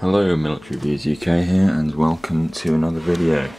Hello Military Reviews UK here and welcome to another video.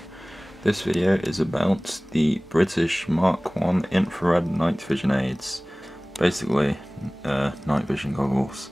This video is about the British Mark 1 infrared night vision aids. Basically, uh, night vision goggles.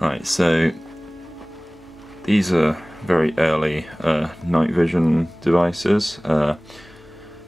Right, so these are very early uh, night vision devices. Uh,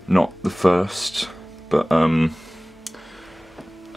not the first, but um,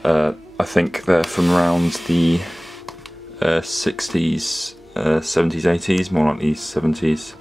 uh, I think they're from around the 60s, 70s, 80s, more likely 70s.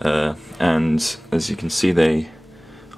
Uh, and as you can see they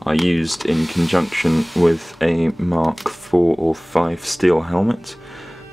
are used in conjunction with a Mark 4 or 5 steel helmet.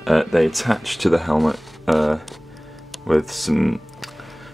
Uh, they attach to the helmet uh, with some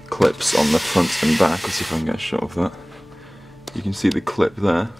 clips on the front and back. Let's see if I can get a shot of that. You can see the clip there.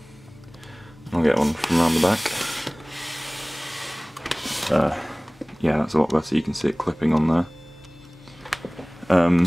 I'll get one from around the back. Uh, yeah, that's a lot better. You can see it clipping on there. Um,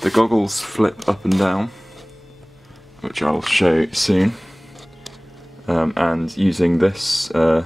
the goggles flip up and down, which I'll show soon. Um, and using this uh,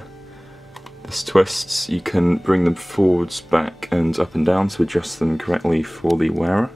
this twists, you can bring them forwards, back, and up and down to adjust them correctly for the wearer.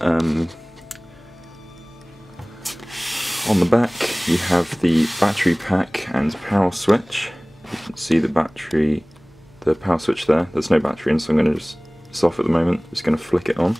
Um, on the back, you have the battery pack and power switch. You can see the battery, the power switch there. There's no battery in, so I'm going to just, it's off at the moment. Just going to flick it on.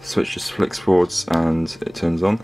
The switch just flicks forwards and it turns on.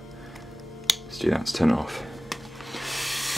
Let's do that to turn it off.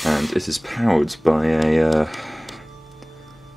And it is powered by a, uh,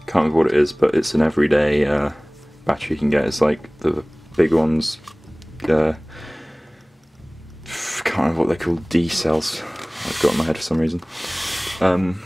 can't remember what it is, but it's an everyday uh, battery you can get. It's like the big ones, uh, can't remember what they're called, D cells. I've got in my head for some reason. Um,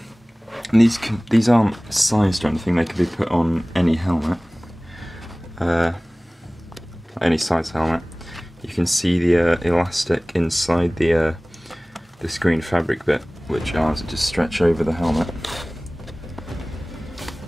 and these can, these aren't sized or anything, they can be put on any helmet. Uh, any size helmet. You can see the uh, elastic inside the uh, the screen fabric bit, which allows it to stretch over the helmet.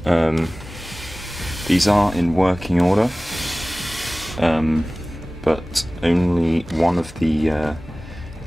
Um, these are in working order, um, but only one of the uh,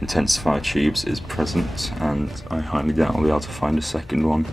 intensifier tubes is present and I highly doubt I'll be able to find a second one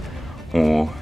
or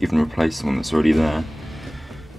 even replace the one that's already there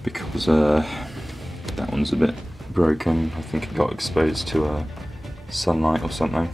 because uh, that one's a bit broken. I think it got exposed to uh, sunlight or something.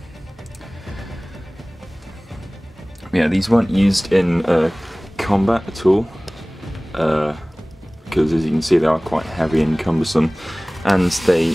Yeah, these weren't used in uh, combat at all uh, because as you can see they are quite heavy and cumbersome and they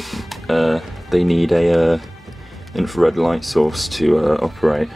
uh, they need a uh, infrared light source to uh, operate.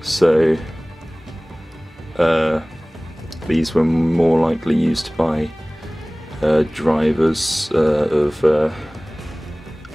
So uh, these were more likely used by uh, drivers uh, of uh,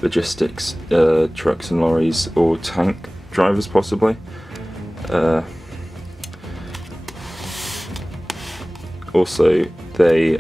logistics uh, trucks and lorries or tank drivers possibly. also they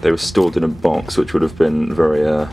they were stored in a box which would have been very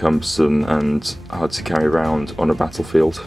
cumbersome and hard to carry around on a battlefield.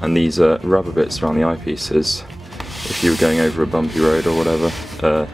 And these uh, rubber bits around the eyepieces, if you were going over a bumpy road or whatever, uh,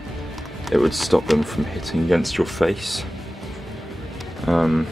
it would stop them from hitting against your face. Um,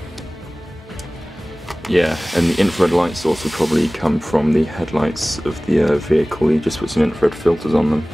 yeah, and the infrared light source would probably come from the headlights of the uh, vehicle. You just put some infrared filters on them.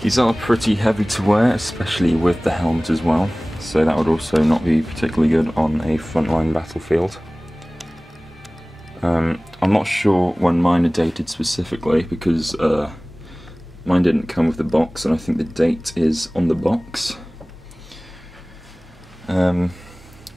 These are pretty heavy to wear, especially with the helmet as well so that would also not be particularly good on a frontline battlefield. Um, I'm not sure when mine are dated specifically because uh, mine didn't come with the box and I think the date is on the box. Um,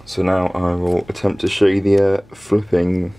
so now I will attempt to show you the uh, flipping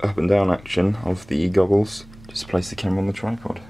up and down action of the goggles. Just place the camera on the tripod.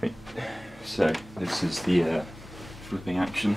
Right. So this is the uh, flipping action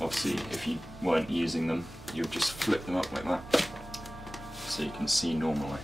obviously if you weren't using them you would just flip them up like that so you can see normally.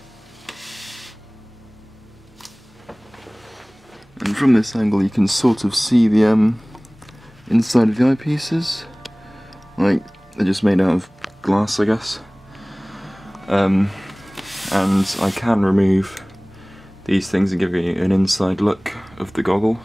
And from this angle you can sort of see the um, inside of the eyepieces. Like they're just made out of glass I guess. Um, and I can remove these things and give you an inside look of the goggle.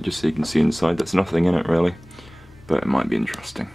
Just so you can see inside, there's nothing in it really. But it might be interesting.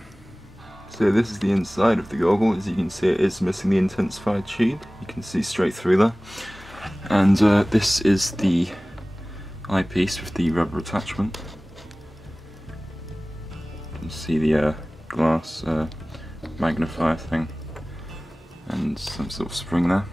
So this is the inside of the goggle, as you can see it is missing the intensifier tube, you can see straight through there. And uh, this is the eyepiece with the rubber attachment. You can see the uh, glass uh, magnifier thing and some sort of spring there.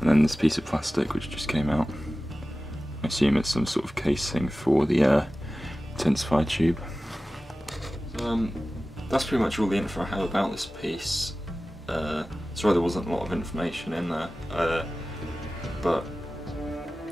And then this piece of plastic which just came out. I assume it's some sort of casing for the uh, intensifier tube. Um, that's pretty much all the info I have about this piece. Uh, sorry there wasn't a lot of information in there, uh, but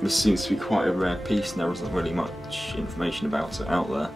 this seems to be quite a rare piece and there wasn't really much information about it out there.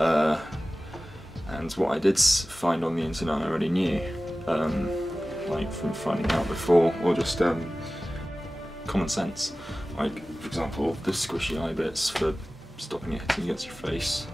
Uh, and what I did find on the internet I already knew, um, like from finding out before, or just um, common sense. Like, for example, the squishy eye bits for stopping it hitting against your face.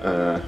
Uh,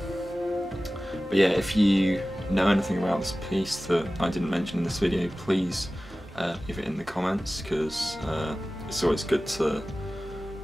but yeah, if you know anything about this piece that I didn't mention in this video, please uh, leave it in the comments because uh, it's always good to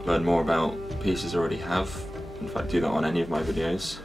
learn more about pieces I already have. In fact, do that on any of my videos.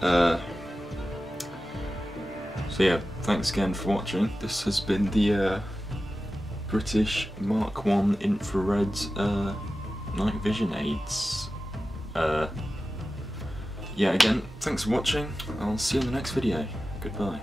Uh, so yeah, thanks again for watching. This has been the uh, British Mark 1 infrared uh, night vision aids. Uh, yeah, again, thanks for watching. I'll see you in the next video. Goodbye.